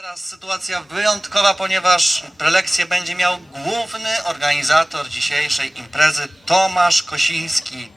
Teraz sytuacja wyjątkowa, ponieważ prelekcję będzie miał główny organizator dzisiejszej imprezy Tomasz Kosiński.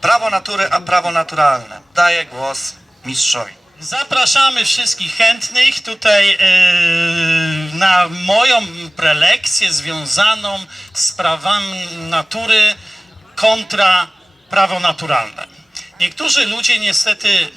Prawo natury, a prawo naturalne. Daję głos mistrzowi. Zapraszamy wszystkich chętnych tutaj e, na moją prelekcję związaną z prawami natury kontra prawo naturalne. Niektórzy ludzie niestety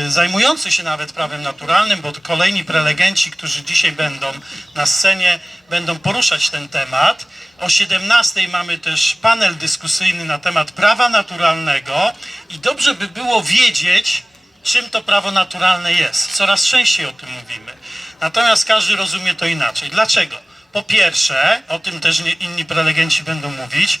e, zajmujący się nawet prawem naturalnym, bo kolejni prelegenci, którzy dzisiaj będą na scenie, będą poruszać ten temat. O 17 mamy też panel dyskusyjny na temat prawa naturalnego i dobrze by było wiedzieć, czym to prawo naturalne jest. Coraz częściej o tym mówimy. Natomiast każdy rozumie to inaczej. Dlaczego? Po pierwsze, o tym też inni prelegenci będą mówić,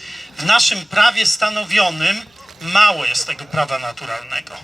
w naszym prawie stanowionym mało jest tego prawa naturalnego.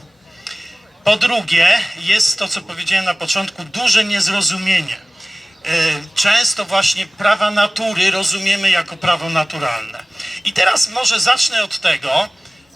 Po drugie, jest to, co powiedziałem na początku, duże niezrozumienie. E, Często właśnie prawa natury rozumiemy jako prawo naturalne. I teraz może zacznę od tego,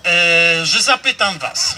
e, że zapytam Was.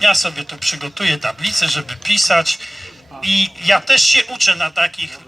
Ja sobie tu przygotuję tablicę, żeby pisać i ja też się uczę na takich...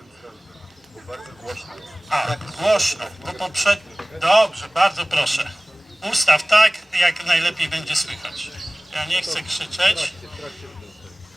A, głośno, bo poprzed... Dobrze, bardzo proszę. Ustaw tak, jak najlepiej będzie słychać. Ja nie chcę krzyczeć.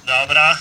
Dobra,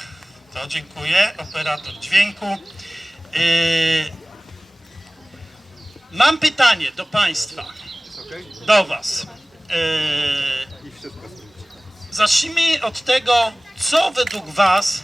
to dziękuję. Operator dźwięku. Yy... Mam pytanie do Państwa, do Was. Yy... Zacznijmy od tego, co według Was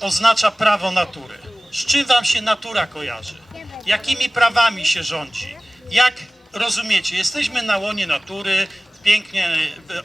oznacza prawo natury. Z czym Wam się natura kojarzy? Jakimi prawami się rządzi? Jak rozumiecie? Jesteśmy na łonie natury, w pięknie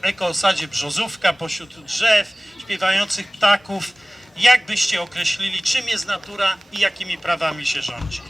ekoosadzie Brzozówka, pośród drzew, śpiewających ptaków. Jak byście określili, czym jest natura i jakimi prawami się rządzi?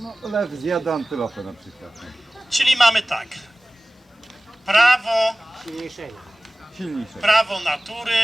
No, lew zjada antylopę na przykład. Czyli mamy tak. Prawo Silniejsze. prawo natury,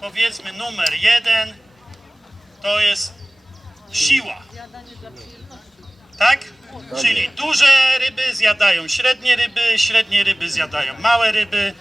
powiedzmy numer jeden, to jest siła. Tak? Czyli duże ryby zjadają średnie ryby, średnie ryby zjadają małe ryby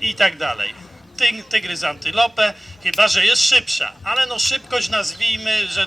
i tak dalej. Ty- Tygrys antylopę, chyba że jest szybsza, ale no szybkość nazwijmy, że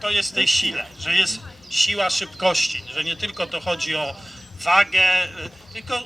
to jest tej sile, że jest siła szybkości, że nie tylko to chodzi o wagę, y, tylko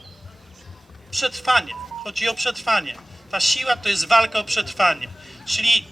przetrwanie. Chodzi o przetrwanie. Ta siła to jest walka o przetrwanie. Czyli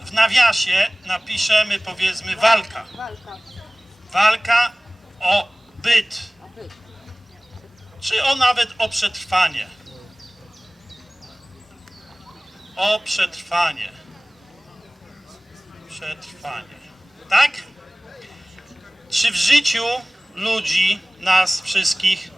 w nawiasie napiszemy powiedzmy walka. Walka o byt. Czy o nawet o przetrwanie. O przetrwanie. Przetrwanie. Tak? Czy w życiu ludzi, nas wszystkich,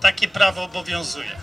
takie prawo obowiązuje?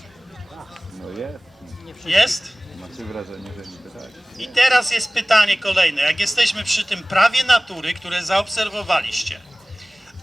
No jest. Jest? Macie wrażenie, że niby tak. I teraz jest pytanie kolejne. Jak jesteśmy przy tym prawie natury, które zaobserwowaliście,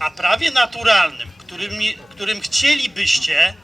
a prawie naturalnym, którym, którym chcielibyście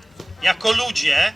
jako ludzie,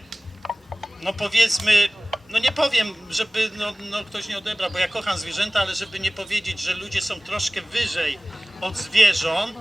no powiedzmy, no nie powiem, żeby no, no ktoś nie odebrał, bo ja kocham zwierzęta, ale żeby nie powiedzieć, że ludzie są troszkę wyżej od zwierząt,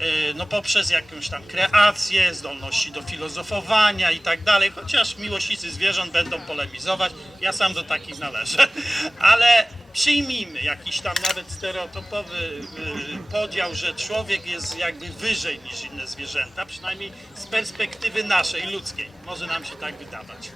yy, no poprzez jakąś tam kreację, zdolności do filozofowania i tak dalej, chociaż miłośnicy zwierząt będą polemizować, ja sam do takich należę, ale przyjmijmy jakiś tam nawet stereotypowy yy, podział, że człowiek jest jakby wyżej niż inne zwierzęta, przynajmniej z perspektywy naszej, ludzkiej, może nam się tak wydawać.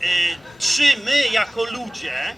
Yy, Czy my jako ludzie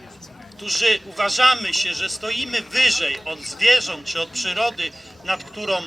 którzy uważamy się, że stoimy wyżej od zwierząt czy od przyrody, nad którą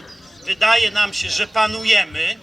wydaje nam się, że panujemy,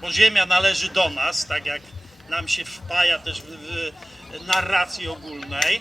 bo Ziemia należy do nas, tak jak nam się wpaja też w, w narracji ogólnej,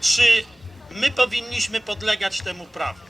czy my powinniśmy podlegać temu prawu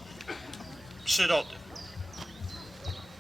przyrody,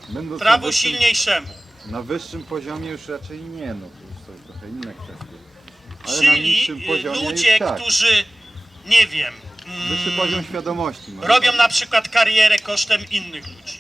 Będąc na prawu wyższym, silniejszemu. na wyższym poziomie już raczej nie, no to już są trochę inne kwestie. Ale na Czyli niższym y, poziomie ludzie, już tak. którzy, nie wiem, mm, Wyższy poziom świadomości. robią tak. na przykład karierę kosztem innych ludzi.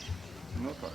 No tak.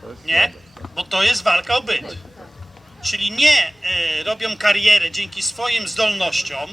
To jest Nie? słabe. Bo to jest walka o byt. Czyli nie e, robią karierę dzięki swoim zdolnościom,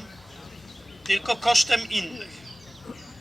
tylko kosztem innych.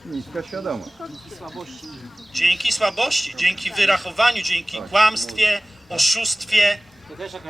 Niska świadomość. Dzięki słabości, dzięki wyrachowaniu, dzięki kłamstwie, oszustwie,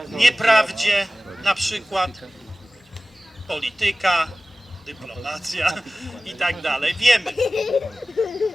nieprawdzie, na przykład polityka, dyplomacja i tak dalej. Wiemy.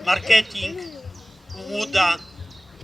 Marketing, łuda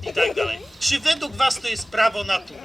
i tak dalej. Czy według Was to jest prawo natury?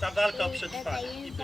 Ta walka o przetrwanie. niby.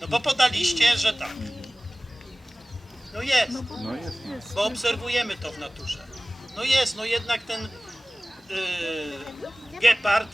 No bo podaliście, że tak. No jest No jest, no. bo obserwujemy to w naturze. No jest, no jednak ten yy, gepard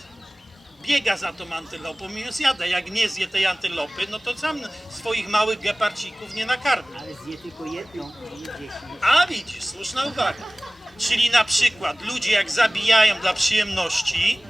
biega za tą antylopą i ją zjada. Jak nie zje tej antylopy, no to sam swoich małych geparcików nie nakarmi. Ale zje tylko jedną. A widzisz, słuszna uwaga. Czyli na przykład ludzie jak zabijają dla przyjemności,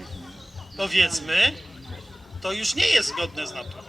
powiedzmy, to już nie jest zgodne z naturą.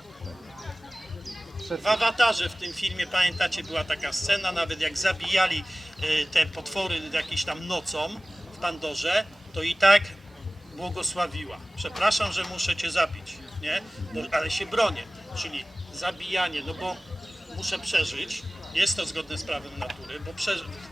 W awatarze w tym filmie, pamiętacie, była taka scena, nawet jak zabijali y, te potwory jakieś tam nocą w Pandorze, to i tak błogosławiła. Przepraszam, że muszę cię zabić, nie? Ale się bronię, czyli zabijanie, no bo muszę przeżyć, jest to zgodne z prawem natury, bo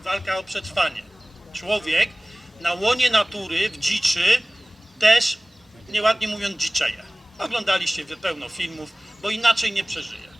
walka o przetrwanie. Człowiek na łonie natury, w dziczy, też, nieładnie mówiąc, dziczeje. Oglądaliście pełno filmów, bo inaczej nie przeżyje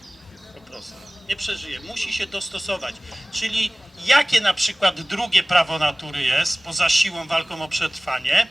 Nie przeżyje. Musi się dostosować. Czyli jakie na przykład drugie prawo natury jest, poza siłą, walką o przetrwanie?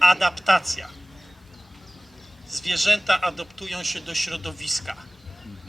Adaptacja. Zwierzęta adoptują się do środowiska.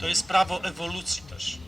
To jest prawo ewolucji też.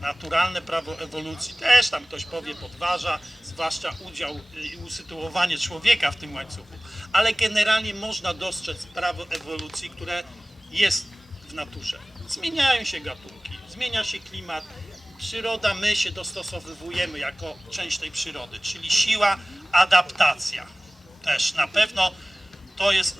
Naturalne prawo ewolucji. Też tam ktoś powie, podważa, zwłaszcza udział i usytuowanie człowieka w tym łańcuchu. Ale generalnie można dostrzec prawo ewolucji, które jest w naturze. Zmieniają się gatunki, zmienia się klimat, przyroda, my się dostosowujemy jako część tej przyrody, czyli siła, adaptacja. Też na pewno to jest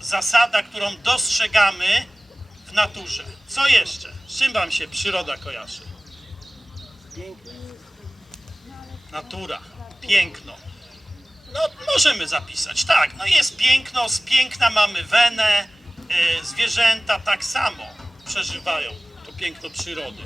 zasada, którą dostrzegamy w naturze. Co jeszcze? Z czym Wam się przyroda kojarzy? Natura, piękno. No, możemy zapisać, tak, no jest piękno, z piękna mamy wenę, y, zwierzęta tak samo przeżywają piękno przyrody.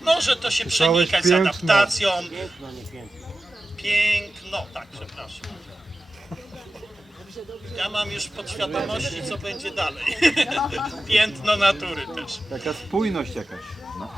Może to się Słyszałeś przenikać z piękno. adaptacją, Piękno, nie piękno. piękno, tak, przepraszam. Ja mam już podświadomości, co będzie dalej. Piętno natury też. Taka spójność jakaś. No,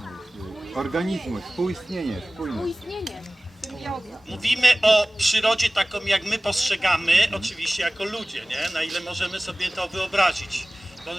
organizmu, współistnienie, spójność. Istnienie, symbioza. Mówimy o przyrodzie taką, jak my postrzegamy, oczywiście jako ludzie, nie? Na ile możemy sobie to wyobrazić.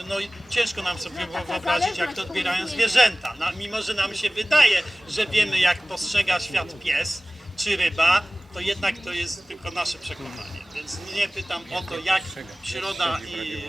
No, i ciężko nam sobie wyobrazić, jak to odbierają zwierzęta. No, mimo, że nam się wydaje, że wiemy, jak postrzega świat pies czy ryba, to jednak to jest tylko nasze przekonanie. Więc nie pytam o to, jak przyroda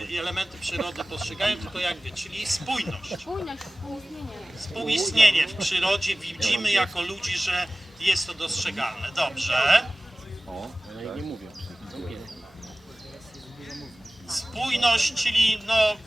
i, i elementy przyrody postrzegają, tylko jak wy, czyli spójność. Spójność, współistnienie. Współistnienie w przyrodzie widzimy jako ludzi, że jest to dostrzegalne. Dobrze. O, Ale nie mówią. Spójność, czyli no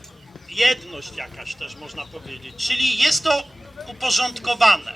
jedność jakaś też można powiedzieć. Czyli jest to uporządkowane,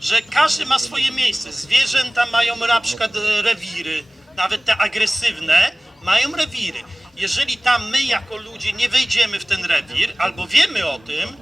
że każdy ma swoje miejsce. Zwierzęta mają na przykład e, rewiry, nawet te agresywne mają rewiry. Jeżeli tam my jako ludzie nie wejdziemy w ten rewir, albo wiemy o tym,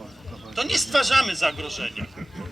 to nie stwarzamy zagrożenia.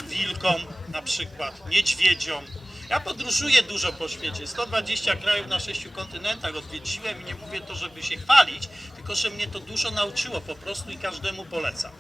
Wilkom na przykład, niedźwiedziom. Ja podróżuję dużo po świecie, 120 krajów na sześciu kontynentach odwiedziłem i nie mówię to, żeby się chwalić, tylko że mnie to dużo nauczyło po prostu i każdemu polecam.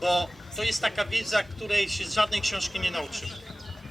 Bo to jest taka wiedza, której się z żadnej książki nie nauczymy.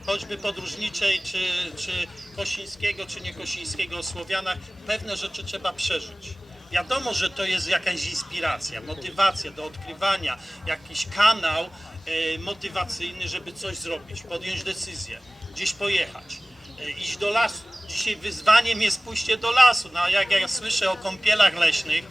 Choćby podróżniczej, czy, czy Kosińskiego, czy nie Kosińskiego o Słowianach, pewne rzeczy trzeba przeżyć. Wiadomo, że to jest jakaś inspiracja, motywacja do odkrywania, jakiś kanał e, motywacyjny, żeby coś zrobić, podjąć decyzję, gdzieś pojechać, e, iść do lasu. Dzisiaj wyzwaniem jest pójście do lasu. No, jak ja słyszę o kąpielach leśnych,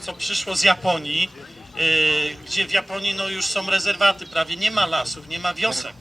co przyszło z Japonii, e, gdzie w Japonii no, już są rezerwaty, prawie nie ma lasów, nie ma wiosek.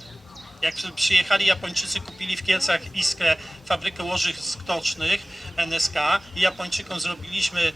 Jak przyjechali Japończycy, kupili w Kielcach Iskrę, fabrykę łożysk stocznych NSK i Japończykom zrobiliśmy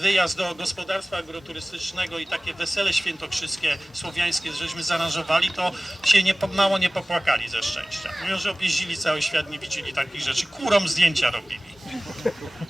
wyjazd do gospodarstwa agroturystycznego i takie wesele świętokrzyskie, słowiańskie, żeśmy zaaranżowali, to się nie, mało nie popłakali ze szczęścia. Mówią, że objeździli cały świat, nie widzieli takich rzeczy. Kurom zdjęcia robili.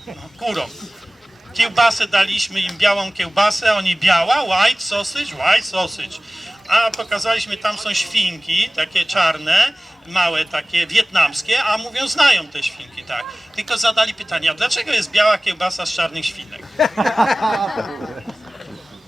No, kurom. Kiełbasę daliśmy im białą kiełbasę, oni biała, white sausage, white sausage. A pokazaliśmy, tam są świnki, takie czarne, małe, takie wietnamskie, a mówią, znają te świnki, tak. Tylko zadali pytanie, a dlaczego jest biała kiełbasa z czarnych świnek?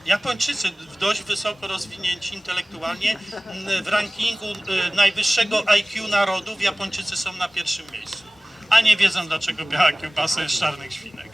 Japończycy dość wysoko rozwinięci intelektualnie m, w rankingu y, najwyższego IQ narodów Japończycy są na pierwszym miejscu, a nie wiedzą dlaczego biała kiełbasa jest z czarnych świnek.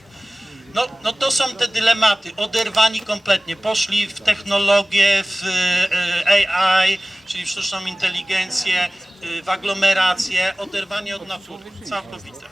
No, no to są te dylematy, oderwani kompletnie, poszli w technologię, w y, AI, czyli w sztuczną inteligencję, y, w aglomerację, oderwani od natury, całkowite.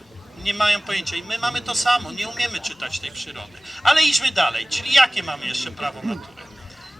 Nie mają pojęcia. I my mamy to samo, nie umiemy czytać tej przyrody. Ale idźmy dalej, czyli jakie mamy jeszcze prawo natury?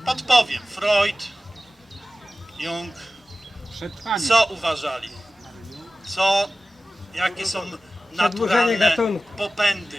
Podpowiem, Freud, Jung, co uważali? Co, jakie są naturalne popędy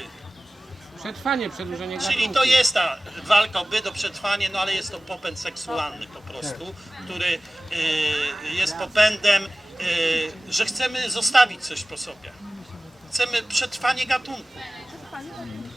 Przetrwanie, przedłużenie Czyli gatunku. to jest ta walka o byt, o przetrwanie, no ale jest to popęd seksualny po prostu, który y, jest popędem, y, że chcemy zostawić coś po sobie. Chcemy przetrwanie gatunku.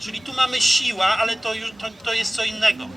Czyli tu mamy siła, ale to, już, to, to jest co innego.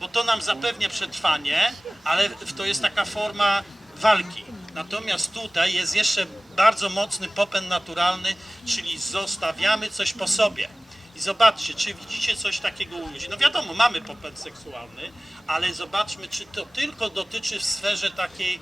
Bo to nam zapewnia przetrwanie, ale to jest taka forma walki. Natomiast tutaj jest jeszcze bardzo mocny popęd naturalny, czyli zostawiamy coś po sobie. I zobaczcie, czy widzicie coś takiego u ludzi. No wiadomo, mamy popęd seksualny, ale zobaczmy, czy to tylko dotyczy w sferze takiej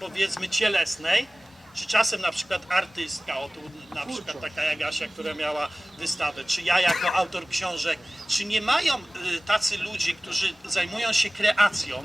powiedzmy cielesnej, czy czasem na przykład artystka, o tu na przykład taka jak Asia, która miała wystawę, czy ja jako autor książek, czy nie mają y, tacy ludzie, którzy zajmują się kreacją,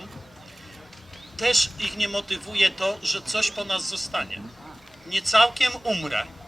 też ich nie motywuje to, że coś po nas zostanie. Nie całkiem umrę.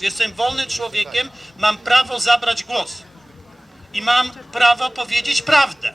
Jestem wolnym człowiekiem, mam prawo zabrać głos i mam prawo powiedzieć prawdę.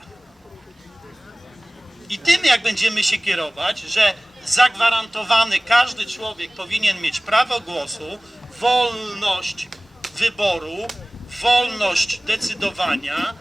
I tym jak będziemy się kierować, że zagwarantowany każdy człowiek powinien mieć prawo głosu, wolność wyboru, wolność decydowania,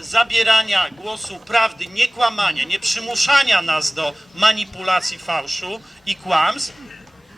zabierania głosu prawdy, nie kłamania, nie przymuszania nas do manipulacji, fałszu i kłamstw,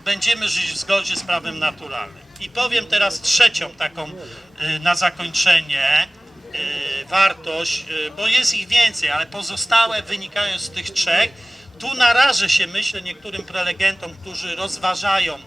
będziemy żyć w zgodzie z prawem naturalnym. I powiem teraz trzecią taką y, na zakończenie y, wartość, y, bo jest ich więcej, ale pozostałe wynikają z tych trzech. Tu narażę się, myślę, niektórym prelegentom, którzy rozważają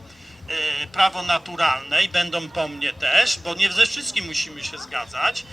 prawo naturalne i będą po mnie też, bo nie ze wszystkim musimy się zgadzać.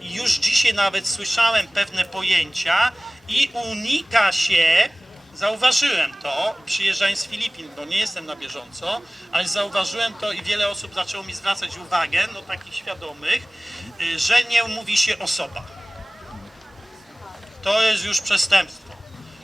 Już dzisiaj nawet słyszałem pewne pojęcia i unika się Zauważyłem to, przyjeżdżając z Filipin, bo nie jestem na bieżąco, ale zauważyłem to i wiele osób zaczęło mi zwracać uwagę, no takich świadomych, y, że nie mówi się osoba. To jest już przestępstwo,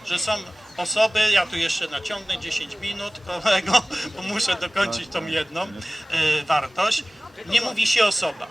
że są osoby, ja tu jeszcze naciągnę 10 minut, kolego, bo muszę dokończyć tą jedną y, wartość, nie mówi się osoba.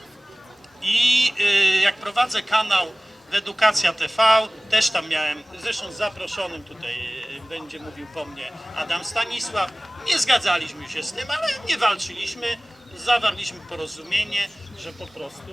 I y, jak prowadzę kanał Edukacja TV, też tam miałem, zresztą zaproszonym tutaj będzie mówił po mnie Adam Stanisław. Nie zgadzaliśmy się z tym, ale nie walczyliśmy, zawarliśmy porozumienie, że po prostu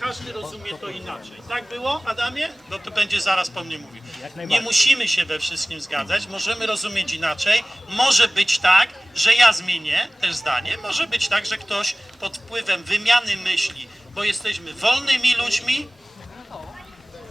każdy rozumie to inaczej. Tak było, Adamie? No to będzie zaraz po mnie mówił. Nie musimy się we wszystkim zgadzać, możemy rozumieć inaczej. Może być tak, że ja zmienię też zdanie, może być tak, że ktoś pod wpływem wymiany myśli, bo jesteśmy wolnymi ludźmi,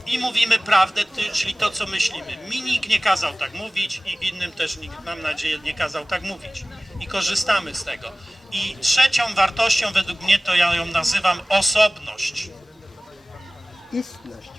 i mówimy prawdę, czyli to, co myślimy. Mi nikt nie kazał tak mówić i innym też nikt, mam nadzieję, nie kazał tak mówić. I korzystamy z tego. I trzecią wartością według mnie to ja ją nazywam osobność. Istność.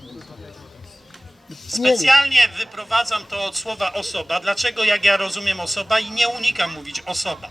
Specjalnie wyprowadzam to od słowa osoba. Dlaczego jak ja rozumiem osoba i nie unikam mówić osoba?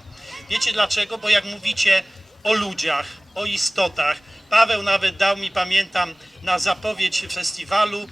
Wiecie dlaczego? Bo jak mówicie o ludziach, o istotach, Paweł nawet dał mi, pamiętam, na zapowiedź festiwalu y,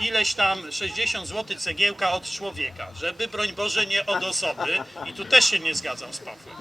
ileś tam 60 zł cegiełka od człowieka, żeby broń Boże nie od osoby i tu też się nie zgadzam z Pawłem.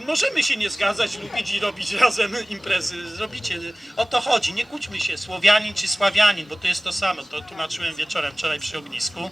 E, Możemy się nie zgadzać, lubić i robić razem imprezy. Zrobicie. O to chodzi. Nie kłóćmy się, Słowianin czy Sławianin, bo to jest to samo. To tłumaczyłem wieczorem wczoraj przy ognisku.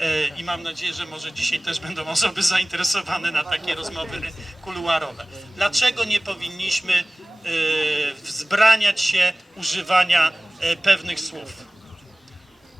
E, I mam nadzieję, że może dzisiaj też będą osoby zainteresowane na takie rozmowy kuluarowe. Dlaczego nie powinniśmy wzbraniać się używania e, pewnych słów?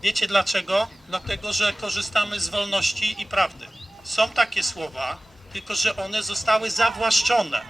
Wiecie dlaczego? Dlatego, że korzystamy z wolności i prawdy. Są takie słowa, tylko że one zostały zawłaszczone.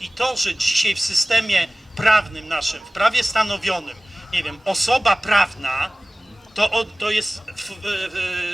I to, że dzisiaj w systemie prawnym naszym, w prawie stanowionym, nie wiem, osoba prawna, to, to jest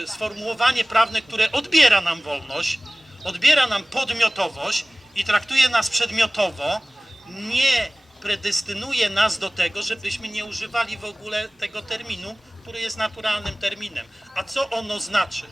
sformułowanie prawne, które odbiera nam wolność, odbiera nam podmiotowość i traktuje nas przedmiotowo, nie predestynuje nas do tego, żebyśmy nie używali w ogóle tego terminu, który jest naturalnym terminem. A co ono znaczy?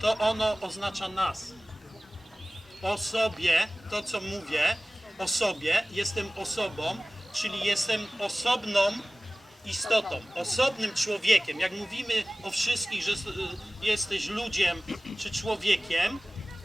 To ono oznacza nas. O sobie, to co mówię, o sobie, jestem osobą, czyli jestem osobną istotą, osobnym człowiekiem. Jak mówimy o wszystkich, że jesteś ludziem czy człowiekiem,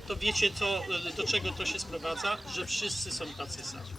to wiecie co, do czego to się sprowadza? Że wszyscy są tacy sami.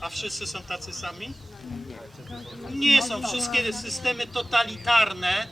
A wszyscy są tacy sami? Nie są. Wszystkie systemy totalitarne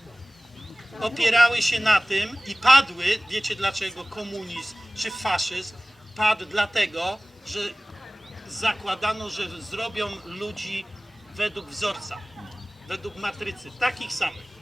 opierały się na tym i padły, wiecie dlaczego komunizm czy faszyzm padł dlatego, że zakładano, że zrobią ludzi według wzorca, według matrycy, takich samych.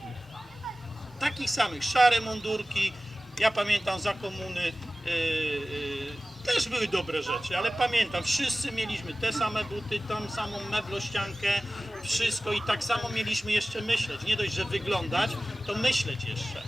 Takich samych, szare mundurki, ja pamiętam za komuny yy, yy, też były dobre rzeczy, ale pamiętam, wszyscy mieliśmy te same buty, tą samą meblościankę, wszystko i tak samo mieliśmy jeszcze myśleć. Nie dość, że wyglądać, to myśleć jeszcze.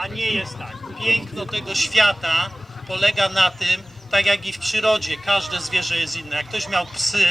A nie jest tak. Piękno tego świata polega na tym, tak jak i w przyrodzie, każde zwierzę jest inne. Jak ktoś miał psy,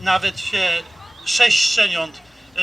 nawet się sześć szczeniąt yy,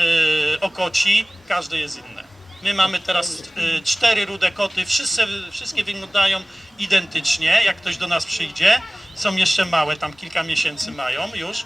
okoci, każde jest inne. My mamy teraz y, cztery rude koty, wszyscy, wszystkie wyglądają identycznie, jak ktoś do nas przyjdzie. Są jeszcze małe, tam kilka miesięcy mają już, y,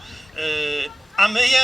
a my je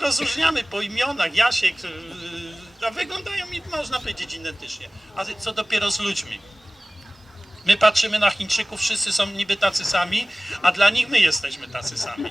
rozróżniamy po imionach, Jasiek, y, a wyglądają, i można powiedzieć, identycznie. A co dopiero z ludźmi. My patrzymy na Chińczyków, wszyscy są niby tacy sami, a dla nich my jesteśmy tacy sami.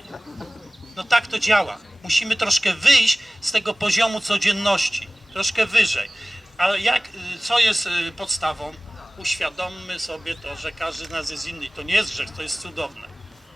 No tak to działa. Musimy troszkę wyjść z tego poziomu codzienności, troszkę wyżej. Ale jak, y, co jest y, podstawą? Uświadommy sobie to, że każdy z nas jest inny. To nie jest grzech, to jest cudowne.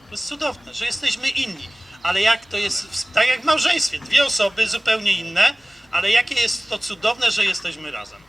To jest cudowne, że jesteśmy inni. Ale jak to jest, tak jak w małżeństwie, dwie osoby zupełnie inne, ale jakie jest to cudowne, że jesteśmy razem.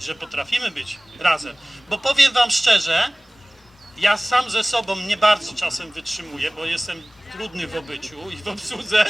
Że potrafimy być razem. Bo powiem wam szczerze, ja sam ze sobą nie bardzo czasem wytrzymuję, bo jestem trudny w obyciu i w obsłudze,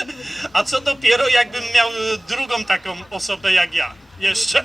a co dopiero jakbym miał e, drugą taką osobę jak ja jeszcze.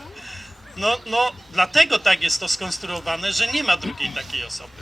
No, no, dlatego tak jest to skonstruowane, że nie ma drugiej takiej osoby.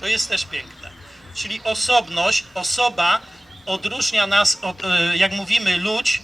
To jest też piękne. Czyli osobność, osoba odróżnia nas od, e, jak mówimy ludź,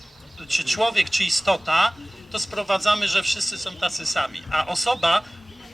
czy człowiek, czy istota, to sprowadzamy, że wszyscy są tacy sami. A osoba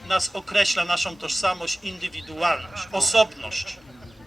nas określa naszą tożsamość, indywidualność, osobność.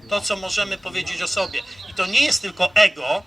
To, co możemy powiedzieć o sobie. I to nie jest tylko ego,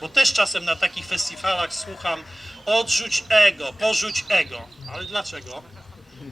bo też czasem na takich festiwalach słucham odrzuć ego, porzuć ego. Ale dlaczego?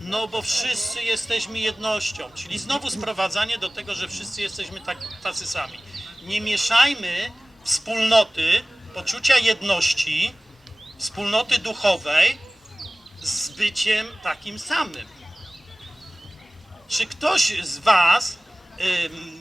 No bo wszyscy jesteśmy jednością, czyli znowu sprowadzanie do tego, że wszyscy jesteśmy tak, tacy sami. Nie mieszajmy wspólnoty, poczucia jedności, wspólnoty duchowej z byciem takim samym. Czy ktoś z Was,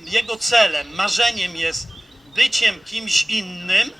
jego celem, marzeniem jest byciem kimś innym,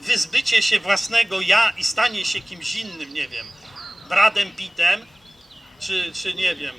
wyzbycie się własnego ja i stanie się kimś innym, nie wiem, Bradem Pittem, czy, czy nie wiem,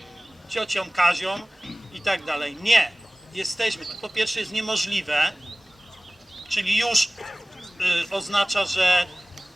ciocią Kazią i tak dalej. Nie. Jesteśmy, to po pierwsze jest niemożliwe, czyli już y, oznacza, że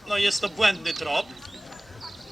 no jest to błędny trop,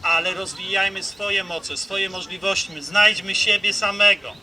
ale rozwijajmy swoje moce, swoje możliwości, znajdźmy siebie samego.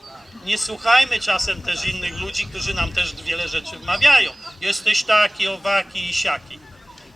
Nie słuchajmy czasem też innych ludzi, którzy nam też wiele rzeczy wmawiają. Jesteś taki, owaki i siaki.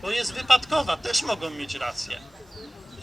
Bo jest wypadkowa, też mogą mieć rację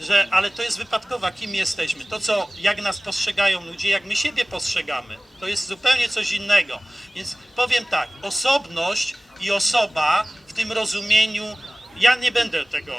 że, ale to jest wypadkowa, kim jesteśmy. To, co, jak nas postrzegają ludzie, jak my siebie postrzegamy, to jest zupełnie coś innego. Więc powiem tak, osobność i osoba w tym rozumieniu, ja nie będę tego,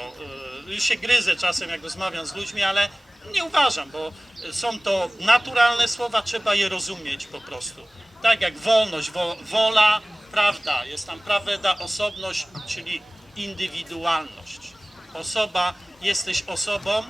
y, już się gryzę czasem, jak rozmawiam z ludźmi, ale nie uważam, bo są to naturalne słowa, trzeba je rozumieć po prostu. Tak jak wolność, wo, wola, prawda, jest tam prawda, osobność, czyli indywidualność osoba, jesteś osobą,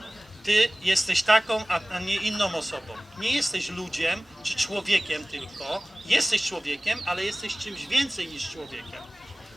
ty jesteś taką, a nie inną osobą. Nie jesteś ludziem czy człowiekiem tylko. Jesteś człowiekiem, ale jesteś czymś więcej niż człowiekiem.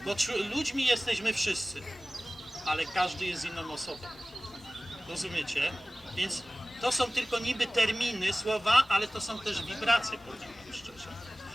Bo ludźmi jesteśmy wszyscy, ale każdy jest inną osobą. Rozumiecie? Więc to są tylko niby terminy, słowa, ale to są też wibracje, powiem wam szczerze.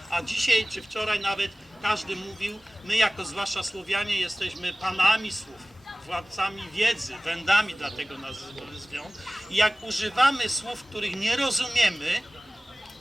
A dzisiaj czy wczoraj nawet każdy mówił, my jako zwłaszcza Słowianie jesteśmy panami słów, władcami wiedzy, wędami dlatego nas zwią. I jak używamy słów, których nie rozumiemy,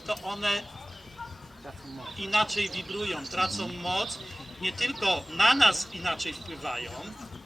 to one inaczej wibrują, tracą moc, nie tylko na nas inaczej wpływają,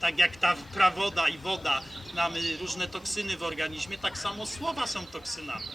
tak jak ta prawoda i woda, mamy różne toksyny w organizmie, tak samo słowa są toksynami.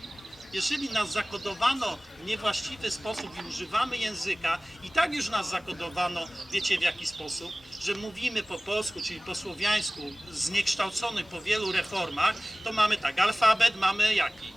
Jeżeli nas zakodowano w niewłaściwy sposób i używamy języka, i tak już nas zakodowano, wiecie w jaki sposób, że mówimy po polsku, czyli po słowiańsku, zniekształcony po wielu reformach, to mamy tak, alfabet mamy jaki?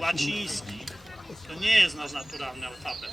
Łaciński. To nie jest nasz naturalny alfabet.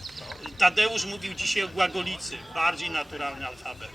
Tadeusz mówił dzisiaj o głagolicy, bardziej naturalny alfabet.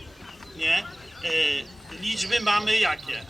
Nie? Liczby mamy jakie?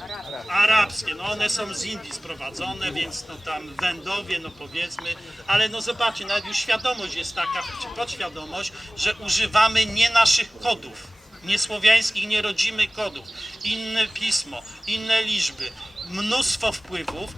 Arabskie. No one są z Indii sprowadzone, więc no tam wędowie, no powiedzmy, ale no zobaczcie, nawet już świadomość jest taka, czy podświadomość, że używamy nie naszych kodów, nie słowiańskich, nie rodzimych kodów, inne pismo, inne liczby, mnóstwo wpływów,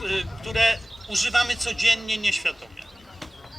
y, które używamy codziennie nieświadomie.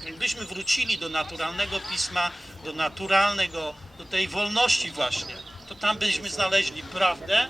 Jakbyśmy wrócili do naturalnego pisma, do naturalnego, do tej wolności właśnie, to tam byśmy znaleźli prawdę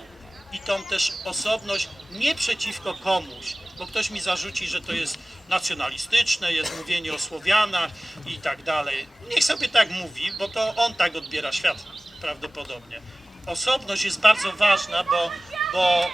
i tą też osobność nie przeciwko komuś, bo ktoś mi zarzuci, że to jest nacjonalistyczne, jest mówienie o Słowianach i tak dalej. Niech sobie tak mówi, bo to on tak odbiera świat prawdopodobnie. Osobność jest bardzo ważna, bo, bo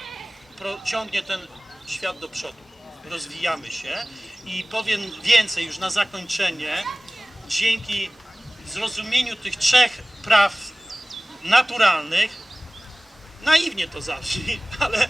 ciągnie ten świat do przodu. Rozwijamy się i powiem więcej już na zakończenie. Dzięki zrozumieniu tych trzech praw naturalnych, naiwnie to zabrzmi, ale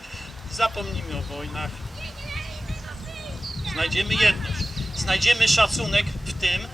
zapomnijmy o wojnach. Znajdziemy jedność. Znajdziemy szacunek w tym,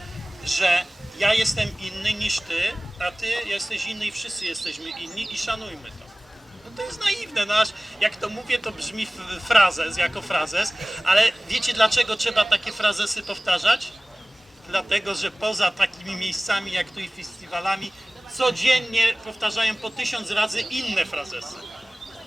że ja jestem inny niż ty, a ty jesteś inny i wszyscy jesteśmy inni i szanujmy to. No to jest naiwne, nasz, jak to mówię, to brzmi frazes jako frazes, ale wiecie dlaczego trzeba takie frazesy powtarzać? Dlatego, że poza takimi miejscami jak tu i festiwalami, codziennie powtarzają po tysiąc razy inne frazesy.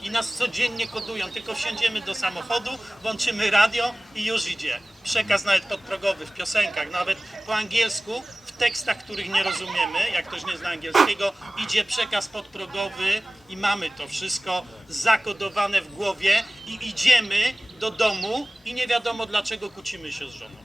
I nas codziennie kodują, tylko wsiądziemy do samochodu, włączymy radio i już idzie. Przekaz nawet podprogowy w piosenkach, nawet po angielsku, w tekstach, których nie rozumiemy, jak ktoś nie zna angielskiego, idzie przekaz podprogowy i mamy to wszystko zakodowane w głowie i idziemy do domu i nie wiadomo dlaczego kłócimy się z żoną.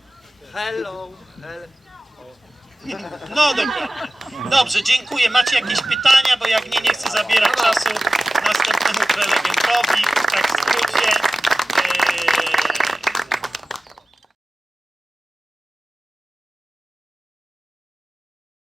Hello. No dobra, Dobrze, dziękuję. Macie jakieś pytania, bo jak nie, nie chcę zabierać czasu następnemu prelegentowi. Tak w skrócie. Eee...